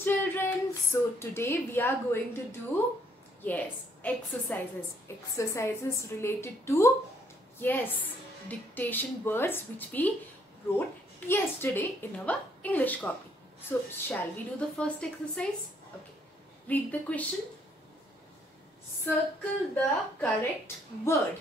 children. So today we are going to do yes exercises. Exercises related to yes dictation words which we wrote yesterday in our English copy. So shall we do the first exercise? Okay. Read the question. Circle the correct word.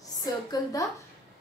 Circle the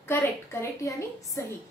correct. Correct यानी सही.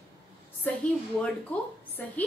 सही word को सही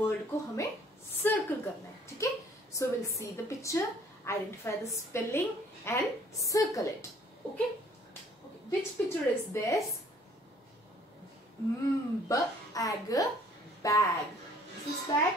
word को हमें circle करना है ठीक है so we'll see the picture identify the spelling and circle it okay, okay. which picture is this mm, bag bag this is bag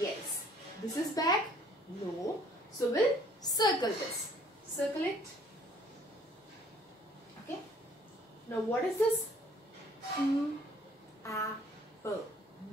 yes this is bag no so we'll circle this circle it okay now what is this mm, apple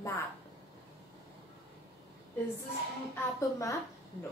map is this an apple map? No.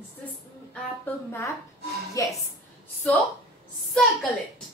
Is this an apple map? Yes. So, circle it.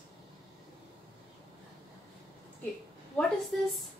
Okay. What is this?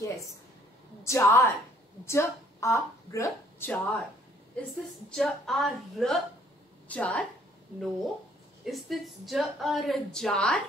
Yes. Jar. J-A-R. Jar. Is this J-A-R? Jar? No. Is this J-A-R? Jar?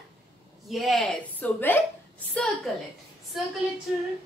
Yes. So, we'll circle it. Circle it, children.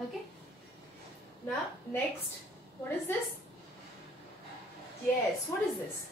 Okay. Now, next, what is this? Yes, what is this?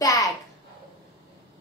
Tag.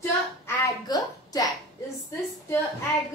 Tag. Tag. Is this tag?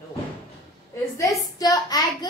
No. Is this tag?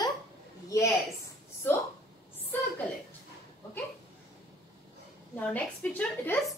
Yes. So, circle it. Okay. Now, next picture, it is,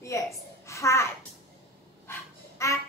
yes, hat. At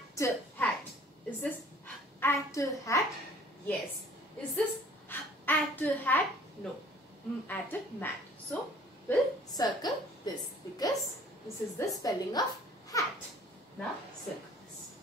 hat. Is this at hat? Yes. This at hat? No. Mm, at a mat. So, we'll circle this because this is the spelling of hat. Now, circle this.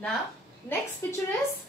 Now, next picture is,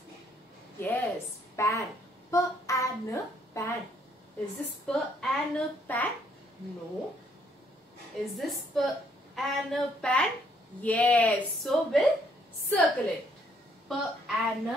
yes, pan. Per an pan. Is this per an pan? No. Is this per an pan? Yes. So, we'll circle it. Per an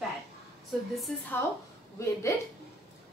pan. So, this is how we did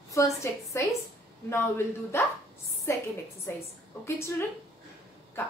first exercise. Now we'll do the second exercise. Okay children? Come.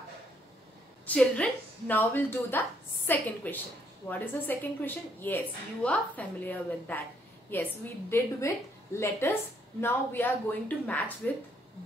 Children, now we'll do the second question. What is the second question? Yes, you are familiar with that. Yes, we did with letters. Now we are going to match with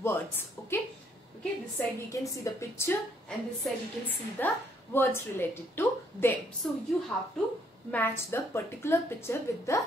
words. Okay? Okay, this side you can see the picture and this side you can see the words related to them. So you have to match the particular picture with the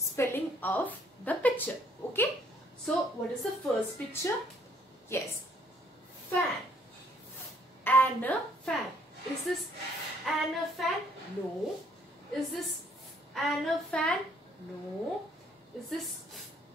spelling of the picture. Okay. So, what is the first picture? Yes. Fan. An a fan. Is this an a fan? No. Is this an a fan? No. Is this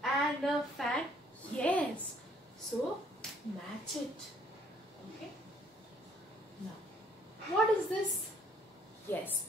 an a fan? Yes. So, match it. Okay. Now, what is this? Yes.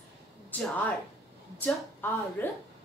Jar. Jar.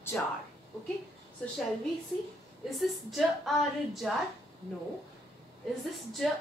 Jar. Okay. So shall we see? Is this jar jar? No. Is this jar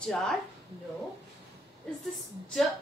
jar? No. Is this jar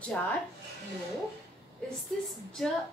jar? No. Is this jar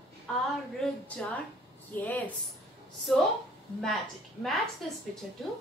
jar? Yes. So it. Match this picture to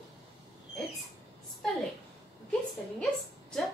its spelling. Okay, spelling is jar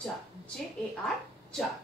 jar. J A R jar.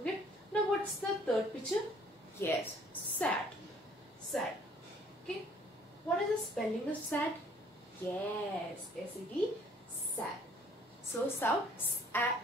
Okay. Now what's the third picture? Yes, sad sad. Okay. What is the spelling of sad? Yes, S-A-D, sad. So sound sad,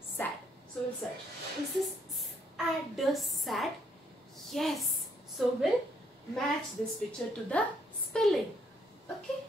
sad. So we'll search. Is this sad, sad? Yes. So we'll match this picture to the spelling. Okay.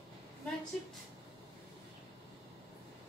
Match it.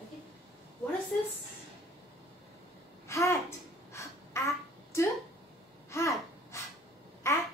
Okay. What is this? Hat. At. Hat. At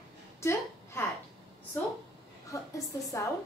hat. So, is the sound.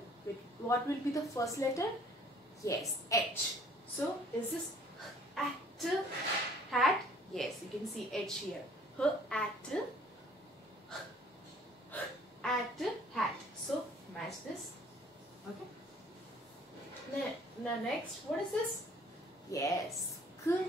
What will be the first letter? Yes, H. So, is this at hat? Yes, you can see H here. Her at at hat. So, match this. Okay. Now, now next, what is this? Yes, k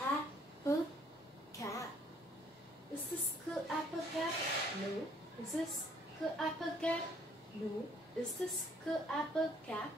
apple cap. Is this apple cap? No. Is this apple cap? No. Is this apple cap?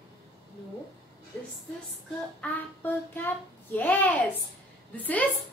No. Is this apple cap? Yes. This is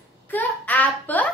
apple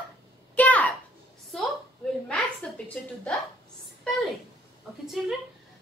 cap. So we'll match the picture to the spelling. Okay children?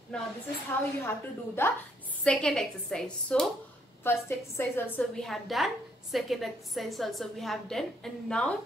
Now this is how you have to do the second exercise. So first exercise also we have done. Second exercise also we have done. And now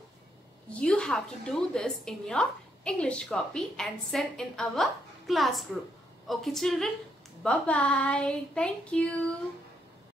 you have to do this in your English copy and send in our class group. Okay children? Bye-bye. Thank you.